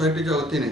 सोसायटीच्या वतीने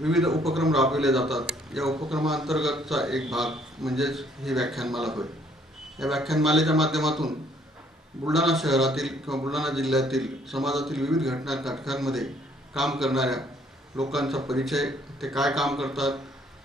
विविध उपक्रम राबविले जातात. या उपक्रमाअंतर्गतचा एक भाग म्हणजेच ही व्याख्यानमाला होय. या व्याख्यानमालेच्या माध्यमातून बुलढाणा शहरातील किंवा बुलढाणा जिल्ह्यातील समाजातील विविध घटना घटकांमध्ये काम करणाऱ्या लोकांचा परिचय ते काय काम करतात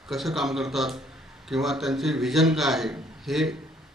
कसं काम करतात किंवा त्यांचे व्हिजन काय आहे हे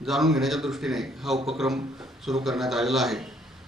जाणून घेण्याच्या दृष्टीने हा उपक्रम सुरू करण्यात आलेला आहे.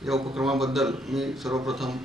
या उपक्रमाबद्दल मी सर्वप्रथम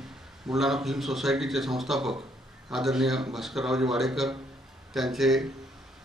बुलढाणा फिल्म सोसायटीचे संस्थापक आदरणीय भास्कररावजी वाडेकर त्यांचे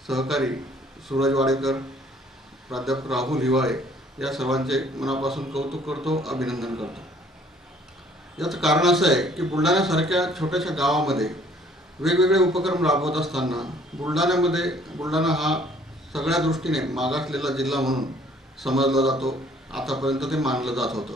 सहकारी सूरज वाडेकर प्राध्यापक राहुल हिवाळे या सर्वांचे मनापासून कौतुक करतो अभिनंदन करतो. याचं कारण असं आहे की बुलढाण्यासारख्या छोट्याशा गावामध्ये वेगवेगळे उपक्रम राबवत असताना बुलढाण्यामध्ये बुलढाणा हा सगळ्या दृष्टीने मागासलेला जिल्हा म्हणून समजला जातो. आतापर्यंत ते मानलं जात होतं.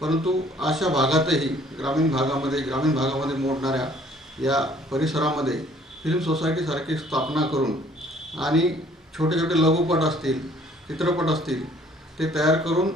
परंतु अशा भागातही ग्रामीण भागामध्ये ग्रामीण भागामध्ये मोडणाऱ्या या परिसरामध्ये फिल्म सोसायटीसारखी स्थापना करून आणि छोटे छोटे लघुपट असतील चित्रपट असतील ते तयार करून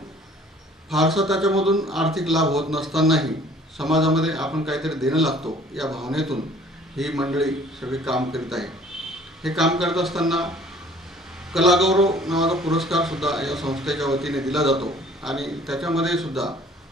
फारसा त्याच्यामधून आर्थिक लाभ होत नसतानाही समाजामध्ये आपण काहीतरी देणं लागतो या भावनेतून ही मंडळी सगळी काम करीत आहे. हे काम करत असताना कलागौरव नावाचा पुरस्कारसुद्धा या संस्थेच्या वतीने दिला जातो आणि त्याच्यामध्ये सुद्धा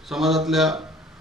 समाजातल्या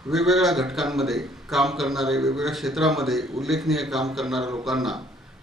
वेगवेगळ्या घटकांमध्ये काम करणारे वेगवेगळ्या क्षेत्रामध्ये उल्लेखनीय काम करणाऱ्या लोकांना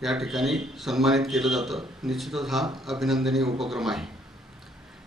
या ठिकाणी सन्मानित केलं जातं. निश्चितच हा अभिनंदनीय उपक्रम आहे.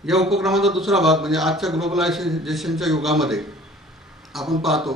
या उपक्रमाचा दुसरा भाग म्हणजे आजच्या ग्लोबलायझेशनच्या युगामध्ये आपण पाहतो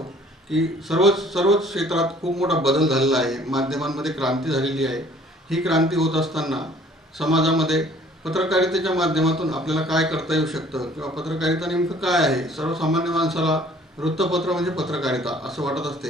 की सर्वच सर्वच क्षेत्रात खूप मोठा बदल झालेला आहे. माध्यमांमध्ये क्रांती झालेली आहे. ही क्रांती होत असताना समाजामध्ये पत्रकारितेच्या माध्यमातून आपल्याला काय करता येऊ शकतं? किंवा पत्रकारिता नेमकं काय आहे? सर्वसामान्य माणसाला वृत्तपत्र म्हणजे पत्रकारिता असं वाटत असते.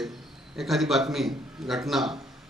एखादी बातमी घटना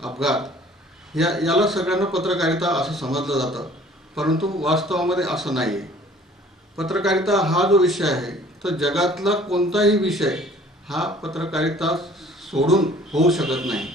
अपघात या याला सगळ्यांना पत्रकारिता असं समजलं जातं. परंतु वास्तवामध्ये असं नाही आहे पत्रकारिता हा जो विषय आहे तर जगातला कोणताही विषय हा पत्रकारिता सोडून होऊ शकत नाही.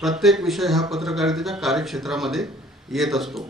प्रत्येक विषय हा पत्रकारितेच्या कार्यक्षेत्रामध्ये येत असतो.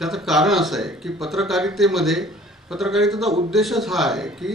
त्याचं कारण असं आहे की पत्रकारितेमध्ये पत्रकारितेचा उद्देशच हा आहे की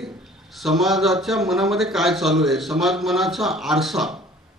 समाजाच्या मनामध्ये काय चालू आहे समाज मनाचा आरसा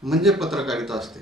म्हणजे पत्रकारिता असते.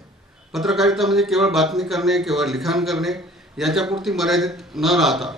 पत्रकारिता म्हणजे केवळ बातमी करणे केवळ लिखाण करणे याच्यापुरती मर्यादित न राहता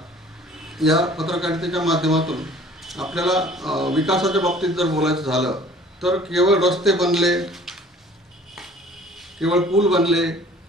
या पत्रकारितेच्या माध्यमातून आपल्याला विकासाच्या बाबतीत जर बोलायचं झालं तर केवळ रस्ते बनले केवळ पूल बनले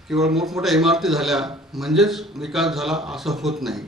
केवळ मोठमोठ्या इमारती झाल्या म्हणजेच विकास झाला असं होत नाही.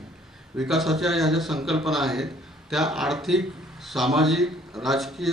विकासाच्या या ज्या संकल्पना आहेत त्या आर्थिक सामाजिक राजकीय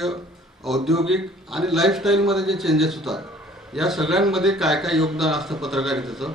औद्योगिक आणि लाईफस्टाईलमध्ये जे चेंजेस होतात या सगळ्यांमध्ये काय काय योगदान असतं पत्रकारितेचं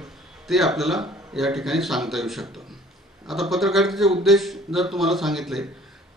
ते आपल्याला या ठिकाणी सांगता येऊ शकतं. आता पत्रकारितेचे उद्देश जर तुम्हाला सांगितले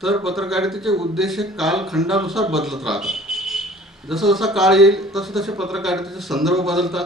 तर पत्रकारितेचे उद्देश कालखंडानुसार बदलत राहतात. जसं जसा काळ येईल तसे तसे पत्रकारितेचे संदर्भ बदलतात.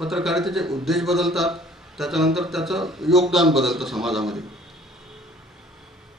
पत्रकारितेचे उद्देश बदलतात त्याच्यानंतर त्याचं योगदान बदलतं समाजामध्ये.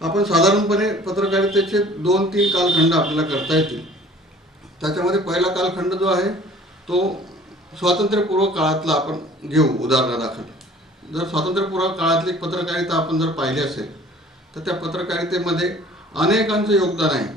आपण साधारणपणे पत्रकारितेचे दोन तीन कालखंड आपल्याला करता येतील. त्याच्यामध्ये पहिला कालखंड जो आहे तो स्वातंत्र्यपूर्व काळातला आपण घेऊ उदाहरणादाखल. जर स्वातंत्र्यपूर्व काळातली पत्रकारिता आपण जर पाहिली असेल तर त्या पत्रकारितेमध्ये अनेकांचं योगदान आहे.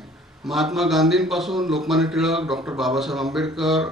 महात्मा गांधींपासून लोकमान्य टिळक डॉक्टर बाबासाहेब आंबेडकर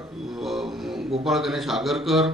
गोपाळ गणेश आगरकर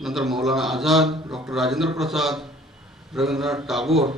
नंतर मौलाना आझाद डॉक्टर राजेंद्र प्रसाद रवींद्रनाथ टागोर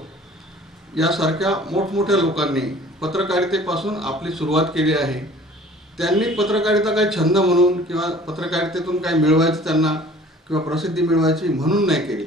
यासारख्या मोठमोठ्या लोकांनी पत्रकारितेपासून आपली सुरुवात केली आहे. त्यांनी पत्रकारिता काही छंद म्हणून किंवा पत्रकारितेतून काही मिळवायचं त्यांना किंवा प्रसिद्धी मिळवायची म्हणून नाही केली.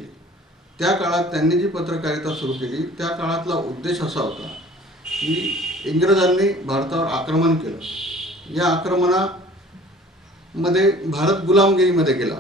त्या काळात त्यांनी जी पत्रकारिता सुरू केली त्या काळातला उद्देश असा होता की इंग्रजांनी भारतावर आक्रमण केलं. या मध्ये भारत गुलामगिरीमध्ये गेला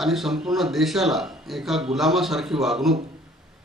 आणि संपूर्ण देशाला एका गुलामासारखी वागणूक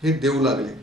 हे देऊ लागले.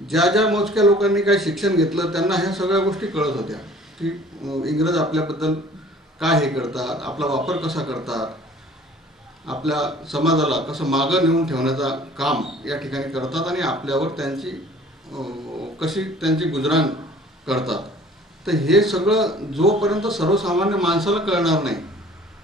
ज्या ज्या मोजक्या लोकांनी काय शिक्षण घेतलं त्यांना ह्या सगळ्या गोष्टी कळत होत्या. की इंग्रज आपल्याबद्दल काय हे करतात आपला वापर कसा करतात आपल्या समाजाला कसं मागं नेऊन ठेवण्याचा काम या ठिकाणी करतात आणि आपल्यावर त्यांची कशी त्यांची गुजराण करतात. तर हे सगळं जोपर्यंत सर्वसामान्य माणसाला कळणार नाही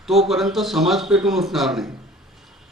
तोपर्यंत समाज पेटून उठणार नाही.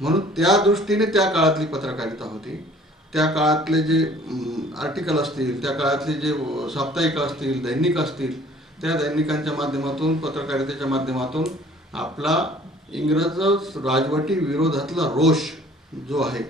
म्हणून त्या दृष्टीने त्या काळातली पत्रकारिता होती. त्या काळातले जे आर्टिकल असतील त्या काळातले जे साप्ताहिक असतील दैनिक असतील त्या दैनिकांच्या माध्यमातून पत्रकारितेच्या माध्यमातून आपला इंग्रज राजवटी विरोधातला रोष जो आहे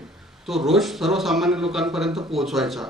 तो रोष सर्वसामान्य लोकांपर्यंत पोहोचवायचा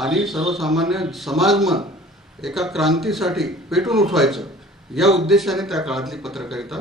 आणि सर्वसामान्य समाजमन एका क्रांतीसाठी पेटून उठवायचं या उद्देशाने त्या काळातली पत्रकारिता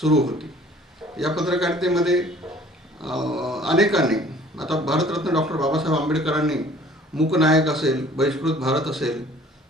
सुरू होती. या पत्रकारितेमध्ये अनेकांनी आता भारतरत्न डॉक्टर बाबासाहेब आंबेडकरांनी मूकनायक असेल बहिष्कृत भारत असेल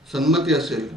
सन्मती असेल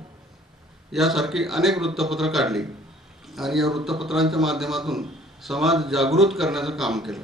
यासारखी अनेक वृत्तपत्रं काढली. आणि या वृत्तपत्रांच्या माध्यमातून समाज जागृत करण्याचं काम केलं.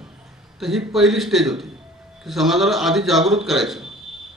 तर ही पहिली स्टेज होती की समाजाला आधी जागृत करायचं.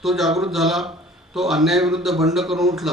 तो जागृत झाला तो अन्यायाविरुद्ध बंड करून उठला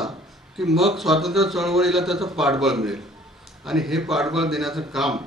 की मग स्वातंत्र्य चळवळीला त्याचं पाठबळ मिळेल. आणि हे पाठबळ देण्याचं काम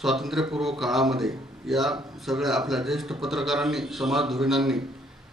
स्वातंत्र्यपूर्व काळामध्ये या सगळ्या आपल्या ज्येष्ठ पत्रकारांनी समाजधुरीणांनी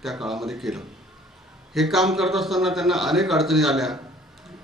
त्या काळामध्ये केलं. हे काम करत असताना त्यांना अनेक अडचणी आल्या.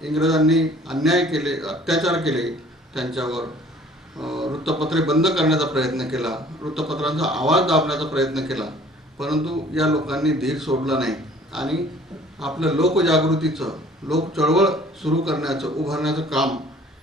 इंग्रजांनी अन्याय केले अत्याचार केले. त्यांच्यावर वृत्तपत्रे बंद करण्याचा प्रयत्न केला. वृत्तपत्रांचा आवाज दाबण्याचा प्रयत्न केला. परंतु या लोकांनी धीर सोडला नाही. आणि आपलं लोकजागृतीचं लोक चळवळ सुरू करण्याचं उभारण्याचं काम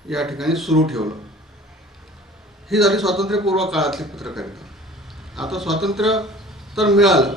या ठिकाणी सुरू ठेवलं. ही झाली स्वातंत्र्यपूर्व काळातली पत्रकारिता. आता स्वातंत्र्य तर मिळालं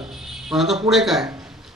पण आता पुढे काय?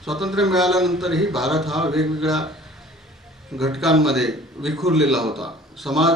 स्वातंत्र्य मिळाल्यानंतरही भारत हा वेगवेगळ्या घटकांमध्ये विखुरलेला होता. समाज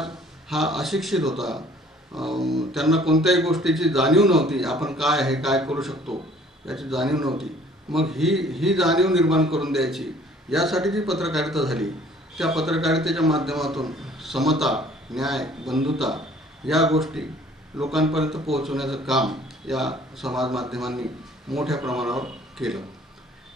हा अशिक्षित होता. त्यांना कोणत्याही गोष्टीची जाणीव नव्हती आपण काय आहे काय करू शकतो याची जाणीव नव्हती. मग ही ही जाणीव निर्माण करून द्यायची यासाठी जी पत्रकारिता झाली त्या पत्रकारितेच्या माध्यमातून समता न्याय बंधुता या गोष्टी लोकांपर्यंत पोहोचवण्याचं काम या समाज माध्यमांनी मोठ्या प्रमाणावर केलं.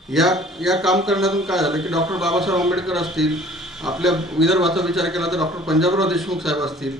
या या काम करण्यातून काय झालं की डॉक्टर बाबासाहेब आंबेडकर असतील आपल्या विदर्भाचा विचार केला तर डॉक्टर पंजाबराव देशमुख साहेब असतील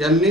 यांनी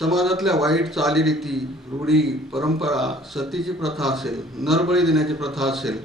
समाजातल्या वाईट चालीरीती रूढी परंपरा सतीची प्रथा असेल नरबळी देण्याची प्रथा असेल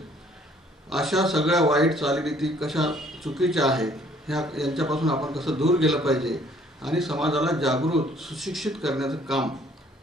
अशा सगळ्या वाईट चालीरीती कशा चुकीच्या आहेत ह्या यांच्यापासून आपण कसं दूर गेलं पाहिजे आणि समाजाला जागृत सुशिक्षित करण्याचं काम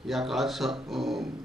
या काळात स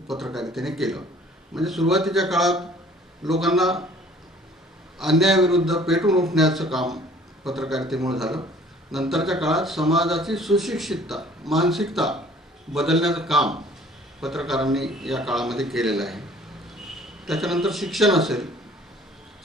पत्रकारितेने केलं. म्हणजे सुरुवातीच्या काळात लोकांना अन्यायाविरुद्ध पेटून उठण्याचं काम पत्रकारितेमुळे झालं. नंतरच्या काळात समाजाची सुशिक्षितता मानसिकता बदलण्याचं काम पत्रकारांनी या काळामध्ये केलेलं आहे. त्याच्यानंतर शिक्षण असेल.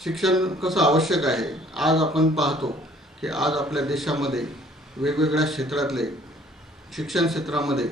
शिक्षण कसं आवश्यक आहे? आज आपण पाहतो की आज आपल्या देशामध्ये वेगवेगळ्या क्षेत्रातले शिक्षण क्षेत्रामध्ये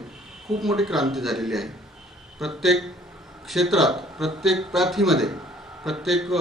खूप मोठी क्रांती झालेली आहे. प्रत्येक क्षेत्रात प्रत्येक प्राथीमध्ये प्रत्येक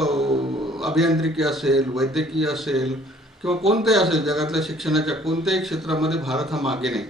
अभियांत्रिकी असेल वैद्यकीय असेल किंवा कोणतंही असेल जगातल्या शिक्षणाच्या कोणत्याही क्षेत्रामध्ये भारत हा मागे नाही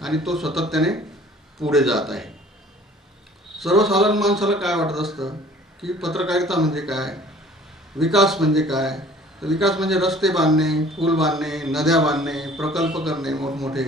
आणि तो सातत्याने पुढे जात आहे. सर्वसाधारण माणसाला काय वाटत असतं की पत्रकारिता म्हणजे काय? विकास म्हणजे काय? तर विकास म्हणजे रस्ते बांधणे पूल बांधणे नद्या बांधणे प्रकल्प करणे मोठमोठे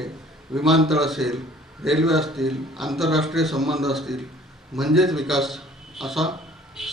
विमानतळ असेल रेल्वे असतील आंतरराष्ट्रीय संबंध असतील म्हणजेच विकास असा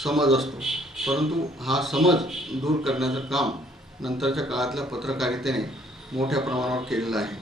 समज असतो. परंतु हा समज दूर करण्याचं काम नंतरच्या काळातल्या पत्रकारितेने मोठ्या प्रमाणावर केलेलं आहे.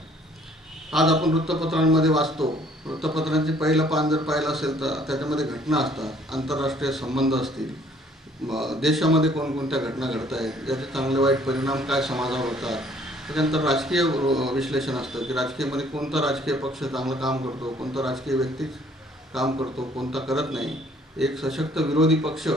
आज आपण वृत्तपत्रांमध्ये वाचतो वृत्तपत्रांचे पहिलं पान जर पाहिलं असेल तर त्याच्यामध्ये घटना असतात आंतरराष्ट्रीय संबंध असतील देशामध्ये कोणकोणत्या घटना घडत आहेत याचे चांगले वाईट परिणाम काय समाजावर होतात? त्याच्यानंतर राजकीय विश्लेषण असतं की राजकीयमध्ये कोणता राजकीय पक्ष चांगलं काम करतो कोणता राजकीय व्यक्तीच काम करतो कोणता करत नाही. एक सशक्त विरोधी पक्ष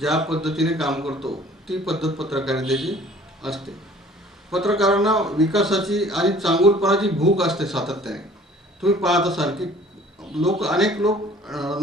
ज्या पद्धतीने काम करतो ती पद्धत पत्रकारितेची असते. पत्रकारांना विकासाची आणि चांगुलपणाची भूक असते सातत्याने. तुम्ही पाहत असाल की लोक अनेक लोक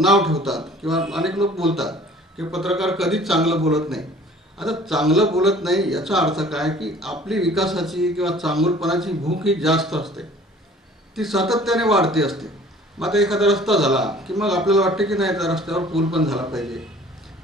नाव ठेवतात किंवा अनेक लोक बोलतात. की पत्रकार कधीच चांगलं बोलत नाही. आता चांगलं बोलत नाही याचा अर्थ काय की आपली विकासाची किंवा चांगुलपणाची भूक ही जास्त असते. ती सातत्याने वाढती असते. मग आता एखादा रस्ता झाला की मग आपल्याला वाटतं की नाही त्या रस्त्यावर पूल पण झाला पाहिजे.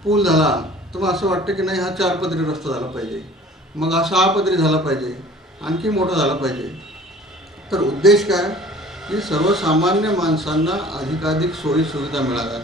पूल झाला तर मग असं वाटतं की नाही हा चार पदरी रस्ता झाला पाहिजे. मग हा सहा पदरी झाला पाहिजे आणखी मोठा झाला पाहिजे. तर उद्देश काय? की सर्वसामान्य माणसांना अधिकाधिक सोयी सुविधा मिळाव्यात.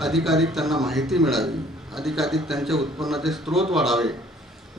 अधिकाधिक त्यांना माहिती मिळावी अधिकाधिक त्यांच्या उत्पन्नाचे स्रोत वाढावे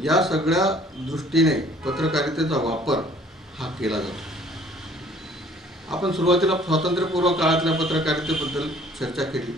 या सगळ्या दृष्टीने पत्रकारितेचा वापर हा केला जातो. आपण सुरुवातीला स्वातंत्र्यपूर्व काळातल्या पत्रकारितेबद्दल चर्चा केली.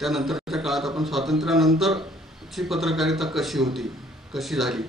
त्यानंतरच्या काळात आपण स्वातंत्र्यानंतरची पत्रकारिता कशी होती कशी झाली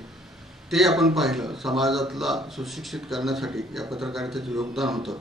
ते आपण पाहिलं. समाजातला सुशिक्षित करण्यासाठी या पत्रकारितेचं योगदान होतं.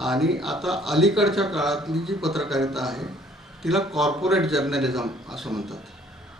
आणि आता अलीकडच्या काळातली जी पत्रकारिता आहे तिला कॉर्पोरेट जर्नलिझम असं म्हणतात.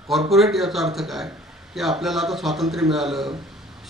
कॉर्पोरेट याचा अर्थ काय? की आपल्याला आता स्वातंत्र्य मिळालं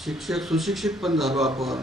शिक्षक सुशिक्षित पण झालो आपण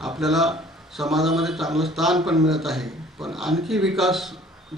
आपल्याला समाजामध्ये चांगलं स्थान पण मिळत आहे पण आणखी विकास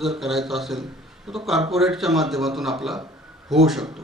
जर करायचा असेल तर तो कॉर्पोरेटच्या माध्यमातून आपला होऊ शकतो.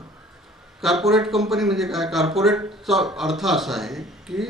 कॉर्पोरेट कंपनी म्हणजे काय? कॉर्पोरेटचा अर्थ असा आहे की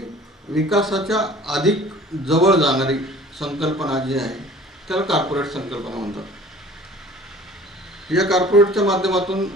विकासाच्या अधिक जवळ जाणारी संकल्पना जी आहे त्याला कॉर्पोरेट संकल्पना म्हणतात. या कॉर्पोरेटच्या माध्यमातून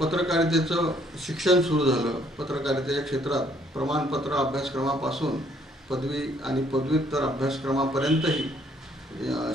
पत्रकारितेचं शिक्षण सुरू झालं. पत्रकारितेच्या क्षेत्रात प्रमाणपत्र अभ्यासक्रमापासून पदवी आणि पदव्युत्तर अभ्यासक्रमापर्यंतही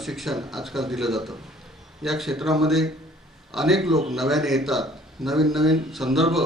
शिक्षण आजकाल दिलं जातं. या क्षेत्रामध्ये अनेक लोक नव्याने येतात. नवीन नवीन संदर्भ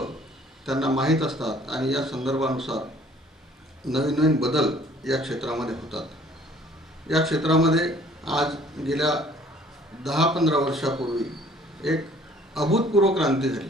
त्यांना माहीत असतात आणि या संदर्भानुसार नवीन नवीन बदल या क्षेत्रामध्ये होतात. या क्षेत्रामध्ये आज गेल्या दहा पंधरा वर्षापूर्वी एक अभूतपूर्व क्रांती झाली.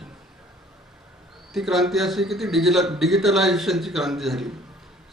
ती क्रांती अशी की ती डिजिटल डिजिटलायझेशनची क्रांती झाली.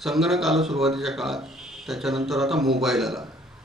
संगणक आलं सुरुवातीच्या काळात त्याच्यानंतर आता मोबाईल आला.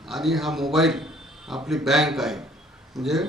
आणि हा मोबाईल आपली बँक आहे. म्हणजे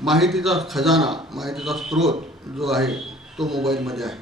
माहितीचा खजाना माहितीचा स्रोत जो आहे तो मोबाईलमध्ये आहे.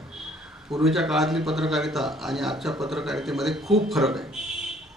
पूर्वीच्या काळातली पत्रकारिता आणि आजच्या पत्रकारितेमध्ये खूप फरक आहे.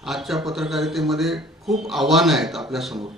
आजच्या पत्रकारितेमध्ये खूप आव्हानं आहेत आपल्यासमोर.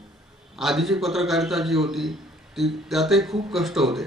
आधीची पत्रकारिता जी होती ती त्यातही खूप कष्ट होते.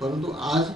परंतु आज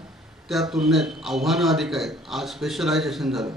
त्या तुलनेत आव्हानं अधिक आहेत. आज स्पेशलायझेशन झालं.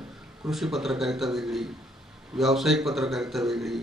कृषी पत्रकारिता वेगळी व्यावसायिक पत्रकारिता वेगळी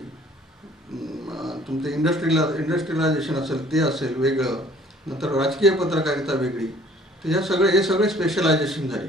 तुमचं इंडस्ट्रीला इंडस्ट्रियलायझेशन असेल ते असेल वेगळं. नंतर राजकीय पत्रकारिता वेगळी. तर ह्या सगळे हे सगळे स्पेशलायझेशन झाले.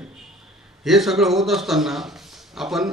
हे सगळं होत असताना आपण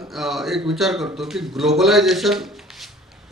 एक विचार करतो की ग्लोबलायझेशन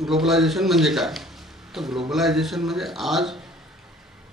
ग्लोबलायझेशन म्हणजे काय? तर ग्लोबलायझेशन म्हणजे आज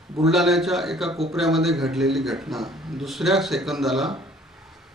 बुलढाण्याच्या एका कोपऱ्यामध्ये घडलेली घटना. दुसऱ्या सेकंदाला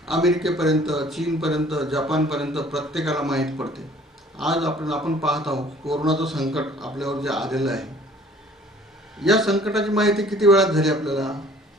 अमेरिकेपर्यंत चीनपर्यंत जपानपर्यंत प्रत्येकाला माहीत पडते. आज आपण आपण पाहत आहोत कोरोनाचं संकट आपल्यावर जे आलेलं आहे. या संकटाची माहिती किती वेळात झाली आपल्याला?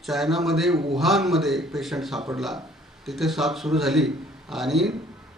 चायनामध्ये वुहानमध्ये पेशंट सापडला. तिथे साथ सुरू झाली आणि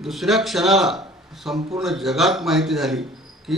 दुसऱ्या क्षणाला संपूर्ण जगात माहिती झाली की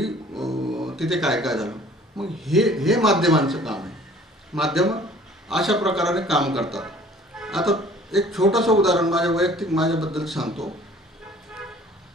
तिथे काय काय झालं? मग हे हे माध्यमांचं काम आहे. माध्यमं अशा प्रकाराने काम करतात. आता एक छोटंसं उदाहरण माझ्या वैयक्तिक माझ्याबद्दल सांगतो.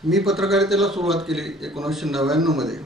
मी पत्रकारितेला सुरुवात केली एकोणीसशे नव्याण्णवमध्ये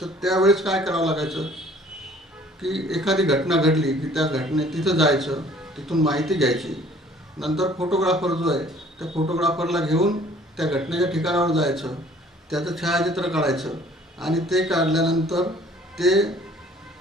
तर त्यावेळेस काय करावं लागायचं? की एखादी घटना घडली की त्या घटने तिथं जायचं तिथून माहिती घ्यायची. नंतर फोटोग्राफर जो आहे त्या फोटोग्राफरला घेऊन त्या घटनेच्या ठिकाणावर जायचं. त्याचं छायाचित्र काढायचं आणि ते काढल्यानंतर ते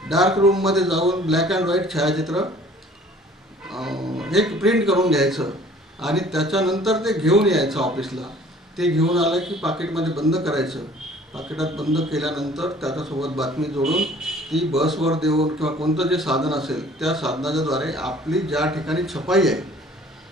डार्क रूममध्ये जाऊन ब्लॅक अँड व्हाईट छायाचित्र एक प्रिंट करून घ्यायचं आणि त्याच्यानंतर ते घेऊन यायचं ऑफिसला. ते घेऊन आलं की पाकिटमध्ये बंद करायचं. पाकिटात बंद केल्यानंतर त्याच्यासोबत बातमी जोडून ती बसवर देऊन किंवा कोणतं जे साधन असेल त्या साधनाच्याद्वारे आपली ज्या ठिकाणी छपाई आहे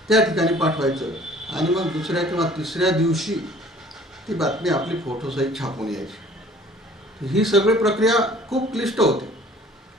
त्या ठिकाणी पाठवायचं. आणि मग दुसऱ्या किंवा तिसऱ्या दिवशी ती बातमी आपली फोटोसहित छापून यायची. ही सगळी प्रक्रिया खूप क्लिष्ट होती.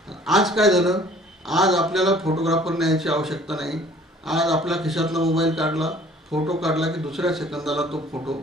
आज काय झालं? आज आपल्याला फोटोग्राफर न्यायची आवश्यकता नाही. आज आपल्या खिशातला मोबाईल काढला फोटो काढला की दुसऱ्या सेकंदाला तो फोटो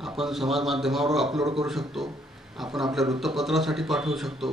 आपण समाज माध्यमावर अपलोड करू शकतो. आपण आपल्या वृत्तपत्रासाठी पाठवू शकतो.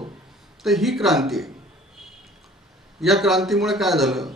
तर ही क्रांती आहे. या क्रांतीमुळे काय झालं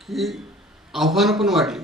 की आव्हानं पण वाढली.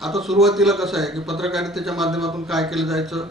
आता सुरुवातीला कसं आहे की पत्रकारितेच्या माध्यमातून काय केलं जायचं?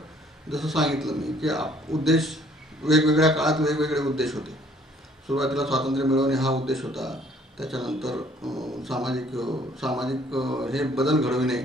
जसं सांगितलं मी की उद्देश वेगवेगळ्या काळात वेगवेगळे उद्देश होते. सुरुवातीला स्वातंत्र्य मिळवणे हा उद्देश होता. त्याच्यानंतर सामाजिक सामाजिक हे बदल घडविणे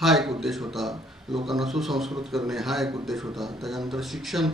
हा एक उद्देश होता. लोकांना सुसंस्कृत करणे हा एक उद्देश होता. त्याच्यानंतर शिक्षण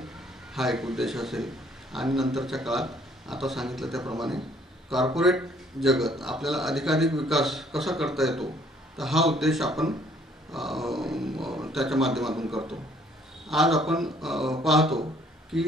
हा एक उद्देश असेल. आणि नंतरच्या काळात आता सांगितलं त्याप्रमाणे कॉर्पोरेट जगत आपल्याला अधिकाधिक विकास कसा करता येतो तर हा उद्देश आपण त्याच्या माध्यमातून करतो. आज आपण पाहतो की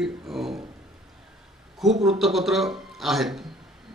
खूप वृत्तपत्र आहेत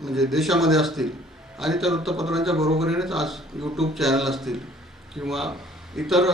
म्हणजे देशामध्ये असतील आणि त्या वृत्तपत्रांच्या बरोबरीनेच आज यूट्यूब चॅनल असतील किंवा इतर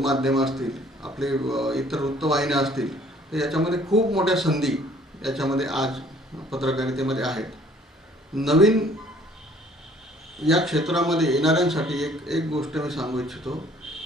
माध्यमं असतील आपले इतर वृत्तवाहिन्या असतील तर याच्यामध्ये खूप मोठ्या संधी याच्यामध्ये आज पत्रकारितेमध्ये आहेत. नवीन या क्षेत्रामध्ये येणाऱ्यांसाठी एक एक गोष्ट मी सांगू इच्छितो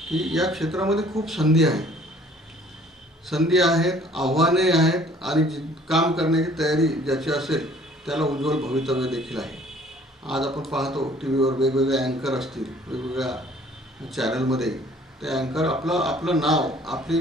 की या क्षेत्रामध्ये खूप संधी आहे. संधी आहेत आव्हाने आहेत आणि जी काम करण्याची तयारी ज्याची असेल त्याला उज्ज्वल भवितव्य देखील आहे. आज आपण पाहतो टी व्हीवर वेगवेगळे अँकर असतील वेगवेगळ्या चॅनलमध्ये. ते अँकर आपलं आपलं नाव आपली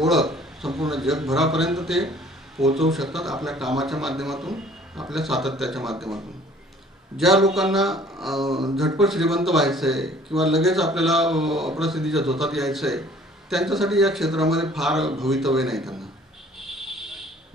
ओळख संपूर्ण जगभरापर्यंत ते पोहोचवू शकतात आपल्या कामाच्या माध्यमातून आपल्या सातत्याच्या माध्यमातून. ज्या लोकांना झटपट श्रीमंत व्हायचं आहे किंवा लगेच आपल्याला प्रसिद्धीच्या झोतात यायचं आहे त्यांच्यासाठी या क्षेत्रामध्ये फार भवितव्य नाही त्यांना.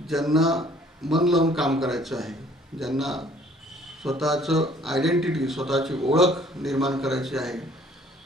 ज्यांना मन लावून काम करायचं आहे ज्यांना स्वतःचं आयडेंटिटी स्वतःची ओळख निर्माण करायची आहे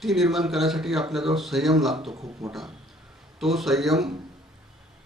ती निर्माण करायसाठी आपल्याजवळ संयम लागतो खूप मोठा. तो संयम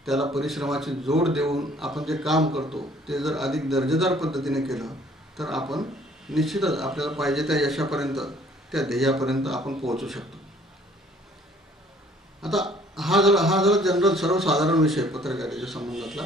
त्याला परिश्रमाची जोड देऊन आपण जे काम करतो ते जर अधिक दर्जेदार पद्धतीने केलं तर आपण निश्चितच आपल्याला पाहिजे त्या यशापर्यंत त्या ध्येयापर्यंत आपण पोहोचू शकतो. आता हा झाला हा झाला जनरल सर्वसाधारण विषय पत्रकारितेच्या संबंधातला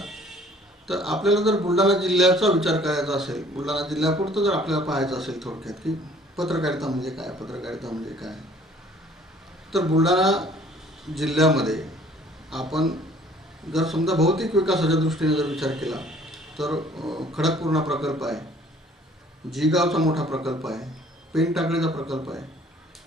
तर आपल्याला जर बुलढाणा जिल्ह्याचा विचार करायचा असेल बुलढाणा जिल्ह्यापुरतं जर आपल्याला पाहायचं असेल थोडक्यात की पत्रकारिता म्हणजे काय पत्रकारिता म्हणजे काय तर बुलढाणा जिल्ह्यामध्ये आपण जर समजा भौतिक विकासाच्या दृष्टीने जर विचार केला तर खडकपूर्णा प्रकल्प आहे जिगावचा मोठा प्रकल्प आहे पेनटाकळीचा प्रकल्प आहे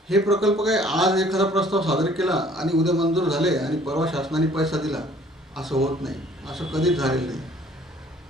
हे प्रकल्प काय आज एखादा प्रस्ताव सादर केला आणि उद्या मंजूर झाले आणि परवा शासनाने पैसा दिला असं होत नाही. असं कधीच झालेलं नाही.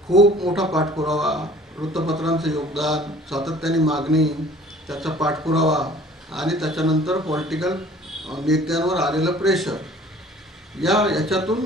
खूप मोठा पाठपुरावा वृत्तपत्रांचं योगदान सातत्याने मागणी त्याचा पाठपुरावा आणि त्याच्यानंतर पॉलिटिकल नेत्यांवर आलेलं प्रेशर या याच्यातून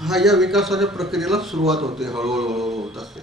हा या विकासाच्या प्रक्रियेला सुरुवात होते हळूहळू हळूहळू होत असते.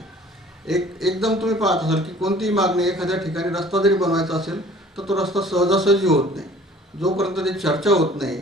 एक एकदम तुम्ही पाहत असाल की कोणतीही मागणी एखाद्या ठिकाणी रस्ता जरी बनवायचा असेल तर तो रस्ता सहजासहजी होत नाही. जोपर्यंत ती चर्चा होत नाही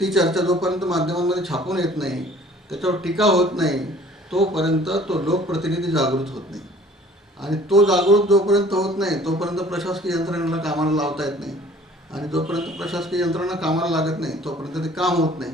ती चर्चा जोपर्यंत माध्यमांमध्ये छापून येत नाही त्याच्यावर टीका होत नाही तोपर्यंत तो लोकप्रतिनिधी जागृत होत नाही. आणि तो जागृत जोपर्यंत होत नाही तोपर्यंत प्रशासकीय यंत्रणेला कामाला लावता येत नाही. आणि जोपर्यंत प्रशासकीय यंत्रणा कामाला लागत नाही तोपर्यंत ते काम होत नाही.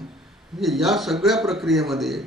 म्हणजे या सगळ्या प्रक्रियेमध्ये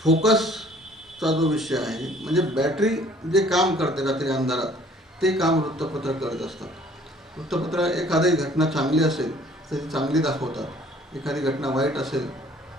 फोकसचा जो विषय आहे म्हणजे बॅटरी जे काम करते रात्री अंधारात ते काम वृत्तपत्र करत असतात. वृत्तपत्र एखादी घटना चांगली असेल तर ती चांगली दाखवतात. एखादी घटना वाईट असेल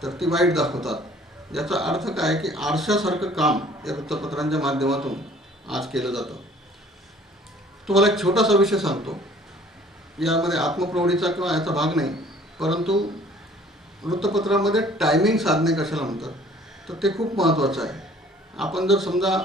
तर ती वाईट दाखवतात. याचा अर्थ काय की आरशासारखं काम या वृत्तपत्रांच्या माध्यमातून आज केलं जातं. तुम्हाला एक छोटासा विषय सांगतो. यामध्ये आत्मप्रौढीचा किंवा याचा भाग नाही परंतु वृत्तपत्रामध्ये टायमिंग साधणे कशाला म्हणतात तर ते खूप महत्त्वाचं आहे. आपण जर समजा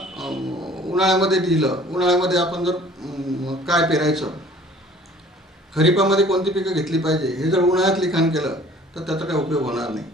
उन्हाळ्यामध्ये लिहिलं उन्हाळ्यामध्ये आपण जर काय पेरायचं? खरीपामध्ये कोणती पिकं घेतली पाहिजे? हे जर उन्हाळ्यात लिखाण केलं तर त्याचा काही उपयोग होणार नाही.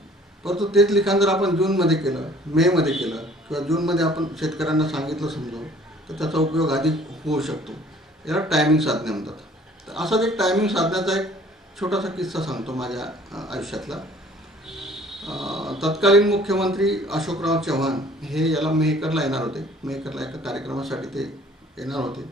परंतु तेच लिखाण जर आपण जूनमध्ये केलं मेमध्ये केलं किंवा जूनमध्ये आपण शेतकऱ्यांना सांगितलं समजून तर त्याचा उपयोग अधिक होऊ शकतो. याला टायमिंग साधणे म्हणतात. तर असाच एक टायमिंग साधण्याचा एक छोटासा किस्सा सांगतो माझ्या आयुष्यातला. तत्कालीन मुख्यमंत्री अशोकराव चव्हाण हे याला मेहकरला येणार होते. मेहकरला एका कार्यक्रमासाठी ते येणार होते.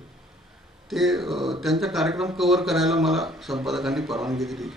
ते त्यांचा कार्यक्रम कव्हर करायला मला संपादकांनी परवानगी दिली.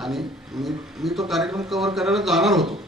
आणि मी मी तो कार्यक्रम कव्हर करायला जाणार होतो.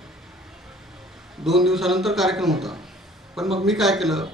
दोन दिवसानंतर कार्यक्रम होता. पण मग मी काय केलं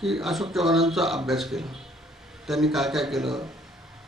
की अशोक चव्हाणांचा अभ्यास केला. त्यांनी काय काय केलं?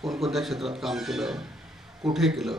कोणकोणत्या क्षेत्रात काम केलं? कुठे केलं?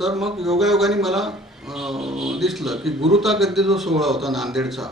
तर मग योगायोगाने मला दिसलं की गुरुता गद्दी जो सोहळा होता नांदेडचा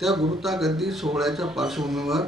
त्या गुरुता गद्दी सोहळ्याच्या पार्श्वभूमीवर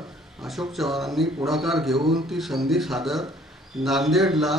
अशोक चव्हाणांनी पुढाकार घेऊन ती संधी साधत नांदेडला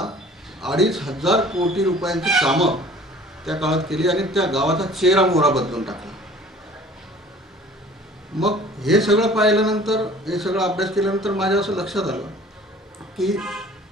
अडीच हजार कोटी रुपयांची कामं त्या काळात केली आणि त्या गावाचा चेहरा मोहरा बदलून टाकला. मग हे सगळं पाहिल्यानंतर हे सगळं अभ्यास केल्यानंतर माझ्या असं लक्षात आलं की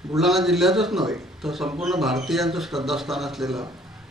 बुलढाणा जिल्ह्यातच नव्हे तर संपूर्ण भारतीयांचं श्रद्धास्थान असलेलं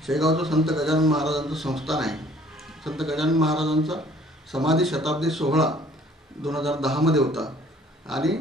शेगावचं संत गजानन महाराजांचं संस्थान आहे. संत गजानन महाराजांचा समाधी शताब्दी सोहळा दोन हजार दहामध्ये होता. आणि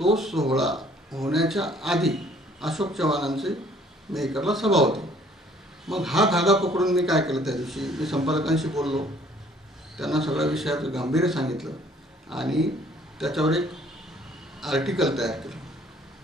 तो सोहळा होण्याच्या आधी अशोक चव्हाणांचे मेकरला सभा होती. मग हा धागा पकडून मी काय केलं त्या दिवशी? मी संपादकांशी बोललो. त्यांना सगळ्या विषयाचं गांभीर्य सांगितलं. आणि त्याच्यावर एक आर्टिकल तयार केलं.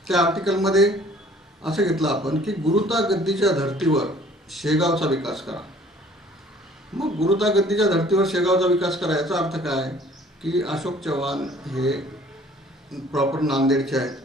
त्या आर्टिकलमध्ये असं घेतलं आपण की गुरुता गद्दीच्या धर्तीवर शेगावचा विकास करा. मग गुरुता गद्दीच्या धर्तीवर शेगावचा विकास करा याचा अर्थ काय? की अशोक चव्हाण हे प्रॉपर नांदेडचे आहेत.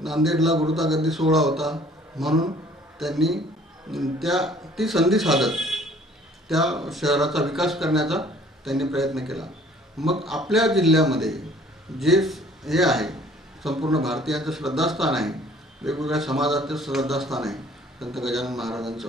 नांदेडला गुरुता गद्दी सोहळा होता. म्हणून त्यांनी त्या ती संधी साधत त्या शहराचा विकास करण्याचा त्यांनी प्रयत्न केला. मग आपल्या जिल्ह्यामध्ये जे हे आहे संपूर्ण भारतीयांचं श्रद्धास्थान आहे वेगवेगळ्या समाजाचं श्रद्धास्थान आहे संत गजानन महाराजांचं.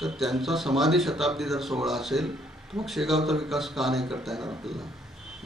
तर त्यांचा समाधी शताब्दी जर सोहळा असेल तर मग शेगावचा विकास का नाही करता येणार आपल्याला?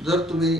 जर तुम्ही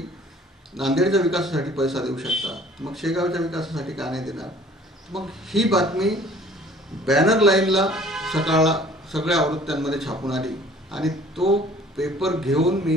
नांदेडच्या विकासासाठी पैसा देऊ शकता मग शेगावच्या विकासासाठी का नाही देणार? मग ही बातमी बॅनर लाईनला सकाळला सगळ्या आवृत्त्यांमध्ये छापून आली आणि तो पेपर घेऊन मी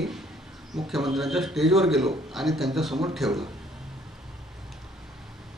मुख्यमंत्र्यांच्या स्टेजवर गेलो आणि त्यांच्यासमोर ठेवला.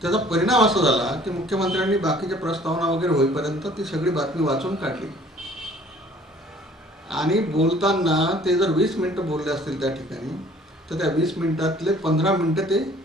त्याचा परिणाम असा झाला की मुख्यमंत्र्यांनी बाकीच्या प्रस्तावना वगैरे होईपर्यंत ती सगळी बातमी वाचून काढली. आणि बोलताना ते जर वीस मिनटं बोलले असतील त्या ठिकाणी तर त्या वीस मिनटातले पंधरा मिनटं ते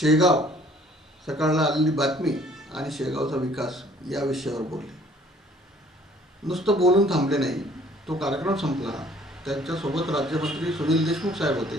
शेगाव सकाळला आलेली बातमी आणि शेगावचा विकास या विषयावर बोलले. नुसतं बोलून थांबले नाही. तो कार्यक्रम संपला. त्यांच्यासोबत राज्यमंत्री सुनील देशमुख साहेब होते.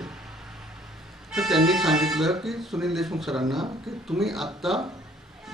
तर त्यांनी सांगितलं की सुनील देशमुख सरांना की तुम्ही आत्ता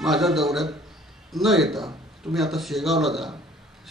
माझ्या दौऱ्यात न येता तुम्ही आता शेगावला जा.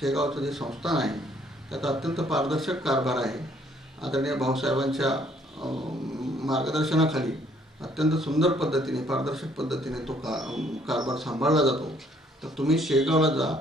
शेगावचं जे संस्थान आहे त्यात अत्यंत पारदर्शक कारभार आहे. आदरणीय भाऊसाहेबांच्या मार्गदर्शनाखाली अत्यंत सुंदर पद्धतीने पारदर्शक पद्धतीने तो का कारभार सांभाळला जातो. तर तुम्ही शेगावला जा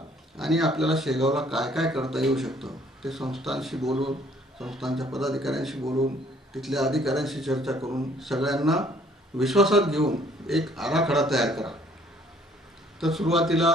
आणि आपल्याला शेगावला काय काय करता येऊ शकतं ते संस्थांशी बोलून संस्थांच्या पदाधिकाऱ्यांशी बोलून तिथल्या अधिकाऱ्यांशी चर्चा करून सगळ्यांना विश्वासात घेऊन एक आराखडा तयार करा. तर सुरुवातीला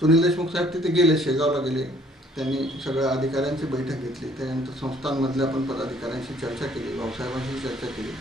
सुनील देशमुख साहेब तिथे गेले शेगावला गेले. त्यांनी सगळ्या अधिकाऱ्यांची बैठक घेतली. त्यानंतर संस्थांमधल्या पण पदाधिकाऱ्यांशी चर्चा केली भाऊसाहेबांशी चर्चा केली.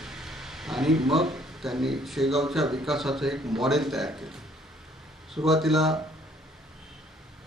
आणि मग त्यांनी शेगावच्या विकासाचं एक मॉडेल तयार केलं. सुरुवातीला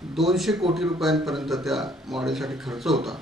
दोनशे कोटी रुपयांपर्यंत त्या मॉडेलसाठी खर्च होता.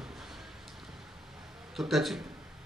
तर त्याची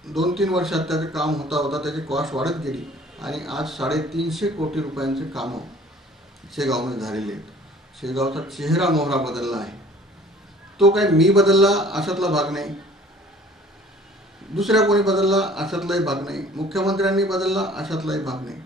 दोन तीन वर्षात त्याचं काम होता होता त्याची कॉस्ट वाढत गेली आणि आज साडेतीनशे कोटी रुपयांचे कामं शेगावमध्ये झालेले आहेत. शेगावचा चेहरा मोहरा बदलला आहे. तो काय मी बदलला अशातला भाग नाही. दुसऱ्या कोणी बदलला अशातलाही भाग नाही. मुख्यमंत्र्यांनी बदलला अशातलाही भाग नाही.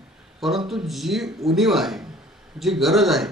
परंतु जी उणीव आहे जी गरज आहे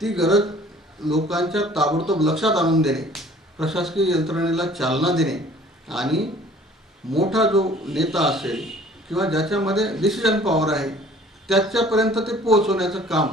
ती गरज लोकांच्या ताबडतोब लक्षात आणून देणे प्रशासकीय यंत्रणेला चालना देणे आणि मोठा जो नेता असेल किंवा ज्याच्यामध्ये डिसिजन पॉवर आहे त्याच्यापर्यंत ते पोहोचवण्याचं काम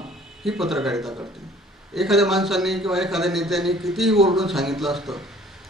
ही पत्रकारिता करते. एखाद्या माणसाने किंवा एखाद्या नेत्याने कितीही ओरडून सांगितलं असतं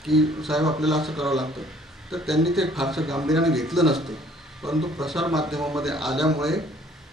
की साहेब आपल्याला असं करावं लागतं. तर त्यांनी ते फारसं गांभीर्याने घेतलं नसतं. परंतु प्रसारमाध्यमामध्ये आल्यामुळे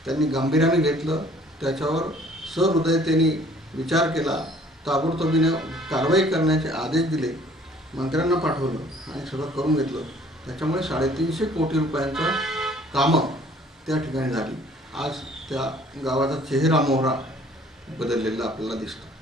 त्यांनी गांभीर्याने घेतलं. त्याच्यावर सहृदयतेने विचार केला. ताबडतोबीने कारवाई करण्याचे आदेश दिले. मंत्र्यांना पाठवलं आणि सगळं करून घेतलं. त्याच्यामुळे साडेतीनशे कोटी रुपयांचं कामं त्या ठिकाणी झाली. आज त्या गावाचा चेहरा मोहरा बदललेला आपल्याला दिसतो.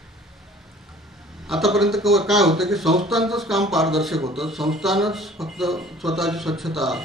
आतापर्यंत क- काय होतं की संस्थांचंच काम पारदर्शक होतं. संस्थानच फक्त स्वतःची स्वच्छता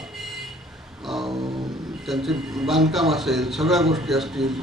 त्यांचे बांधकाम असेल सगळ्या गोष्टी असतील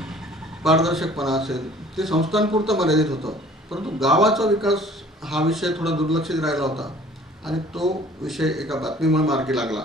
पारदर्शकपणा असेल ते संस्थांपुरतं मर्यादित होतं. परंतु गावाचा विकास हा विषय थोडा दुर्लक्षित राहिला होता आणि तो विषय एका बातमीमुळे मार्गी लागला.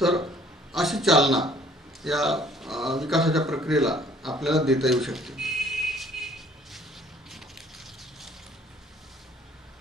तर अशी चालना या विकासाच्या प्रक्रियेला आपल्याला देता येऊ शकते.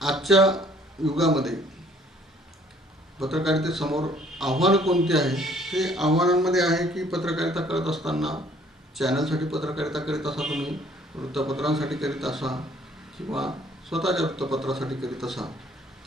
आजच्या युगामध्ये पत्रकारितेसमोर आव्हानं कोणती आहेत? ते आव्हानांमध्ये आहे की पत्रकारिता करत असताना चॅनलसाठी पत्रकारिता करीत असा तुम्ही वृत्तपत्रांसाठी करीत असा किंवा स्वतःच्या वृत्तपत्रासाठी करीत असा.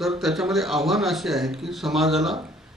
तर त्याच्यामध्ये आव्हानं अशी आहेत की समाजाला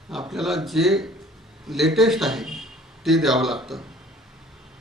आपल्याला जे लेटेस्ट आहे ते द्यावं लागतं.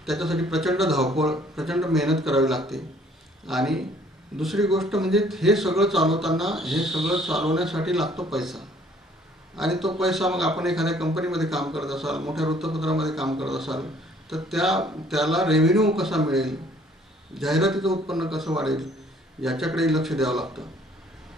त्याच्यासाठी प्रचंड धावपळ प्रचंड मेहनत करावी लागते आणि दुसरी गोष्ट म्हणजे हे सगळं चालवताना हे सगळं चालवण्यासाठी लागतो पैसा. आणि तो पैसा मग आपण एखाद्या कंपनीमध्ये काम करत असाल मोठ्या वृत्तपत्रामध्ये काम करत असाल तर त्या त्याला रेव्हेन्यू कसा मिळेल? जाहिरातीचं उत्पन्न कसं वाढेल? याच्याकडे लक्ष द्यावं लागतं.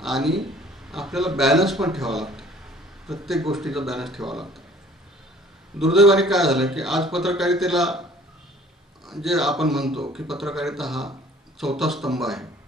आणि आपल्याला बॅलन्स पण ठेवावा लागतं. प्रत्येक गोष्टीचा बॅलन्स ठेवावा लागतं. दुर्दैवाने काय झालं की आज पत्रकारितेला जे आपण म्हणतो की पत्रकारिता हा चौथा स्तंभ आहे.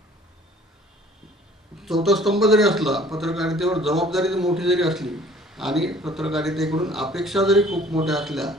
चौथा स्तंभ जरी असला पत्रकारितेवर जबाबदारी मोठी जरी असली आणि पत्रकारितेकडून अपेक्षा जरी खूप मोठ्या असल्या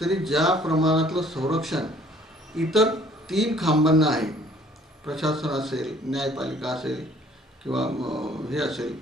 तरी ज्या प्रमाणातलं संरक्षण इतर तीन खांबांना आहे प्रशासन असेल न्यायपालिका असेल किंवा हे असेल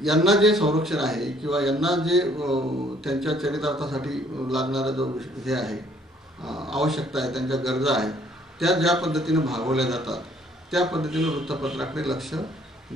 यांना जे संरक्षण आहे किंवा यांना जे त्यांच्या चरितार्थासाठी लागणारा जो हे आहे आवश्यकता आहे त्यांच्या गरजा आहेत त्या ज्या पद्धतीनं भागवल्या जातात त्या पद्धतीनं वृत्तपत्राकडे लक्ष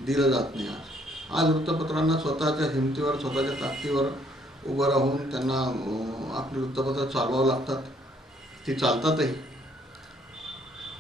दिलं जात नाही. आज आज वृत्तपत्रांना स्वतःच्या हिमतीवर स्वतःच्या ताकदीवर उभं राहून त्यांना आपली वृत्तपत्र चालवावं लागतात. ती चालतातही.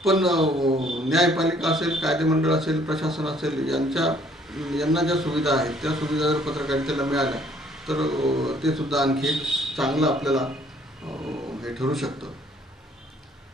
पण न्यायपालिका असेल कायदेमंडळ असेल प्रशासन असेल यांच्या यांना ज्या सुविधा आहेत त्या सुविधा जर पत्रकारितेला मिळाल्या तर ते सुद्धा आणखी चांगलं आपल्याला हे ठरू शकतं.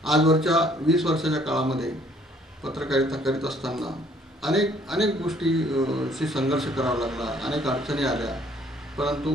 आजवरच्या वीस वर्षाच्या काळामध्ये पत्रकारिता करीत असताना अनेक अनेक गोष्टी शी संघर्ष करावा लागला अनेक अडचणी आल्या. परंतु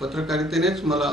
पत्रकारितेनेच मला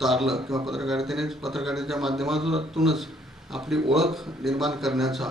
तारलं किंवा पत्रकारितेनेच पत्रकारितेच्या माध्यमातूनच आपली ओळख निर्माण करण्याचा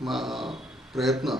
मा प्रयत्न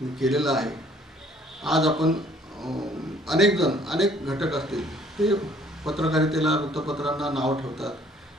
मी केलेला आहे. आज आपण अनेक जण अनेक घटक असतील ते पत्रकारितेला वृत्तपत्रांना नाव ठेवतात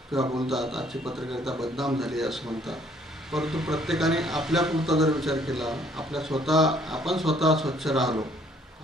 किंवा बोलतात आजची पत्रकारिता बदनाम झाली आहे असं म्हणतात. परंतु प्रत्येकाने आपल्यापुरता जर विचार केला आपल्या स्वतः आपण स्वतः स्वच्छ राहिलो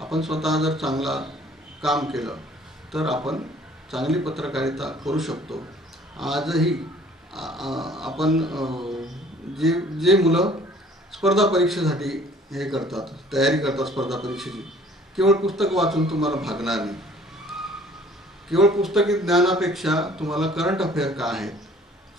आपण स्वतः जर चांगला काम केलं तर आपण चांगली पत्रकारिता करू शकतो. आजही आपण जे जे मुलं स्पर्धा परीक्षेसाठी हे करतात तयारी करतात स्पर्धा परीक्षेची केवळ पुस्तक वाचून तुम्हाला भागणार नाही. केवळ पुस्तकी ज्ञानापेक्षा तुम्हाला करंट अफेअर का आहेत?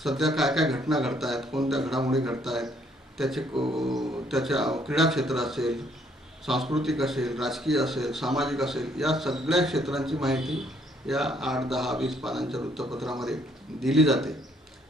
सध्या काय काय घटना घडत आहेत कोणत्या घडामोडी घडत आहेत त्याचे त्याच्या क्रीडा क्षेत्र असेल सांस्कृतिक असेल राजकीय असेल सामाजिक असेल या सगळ्या क्षेत्रांची माहिती या आठ दहा वीस पानांच्या वृत्तपत्रामध्ये दिली जाते.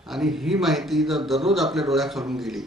आणि ही माहिती जर दररोज आपल्या डोळ्याखालून गेली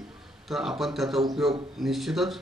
तर आपण त्याचा उपयोग निश्चितच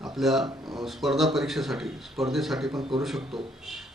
आपल्या स्पर्धा परीक्षेसाठी स्पर्धेसाठी पण करू शकतो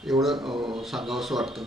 एवढं सांगावंसं वाटतं.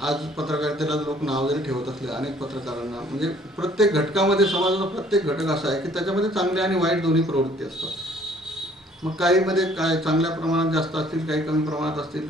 आज पत्रकारितेला लोक नाव जरी ठेवत असले अनेक पत्रकारांना म्हणजे प्रत्येक घटकामध्ये समाजाचा प्रत्येक घटक असा आहे की त्याच्यामध्ये चांगल्या आणि वाईट दोन्ही प्रवृत्ती असतात. मग काहीमध्ये काय चांगल्या प्रमाणात जास्त असतील काही कमी प्रमाणात असतील?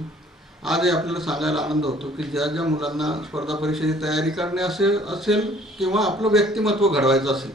आजही आपल्याला सांगायला आनंद होतो की ज्या ज्या मुलांना स्पर्धा परीक्षेची तयारी करणे असे असेल किंवा आपलं व्यक्तिमत्व घडवायचं असेल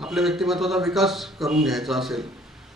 आपल्या व्यक्तिमत्वाचा विकास करून घ्यायचा असेल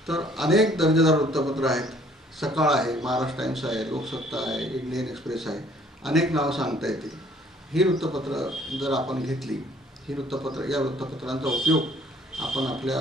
तर अनेक दर्जेदार वृत्तपत्र आहेत. सकाळ आहे महाराष्ट्र टाइम्स आहे लोकसत्ता आहे इंडियन एक्सप्रेस आहे. अनेक नावं सांगता येतील ही वृत्तपत्र जर आपण घेतली ही वृत्तपत्र या वृत्तपत्रांचा उपयोग आपण आपल्या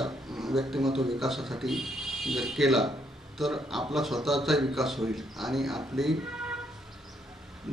व्यक्तिमत्व विकासासाठी जर केला तर आपला स्वतःचा विकास होईल आणि आपली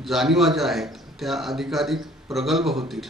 जाणीवा ज्या आहेत त्या अधिकाधिक प्रगल्भ होतील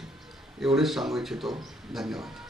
एवढेच सांगू इच्छितो. धन्यवाद.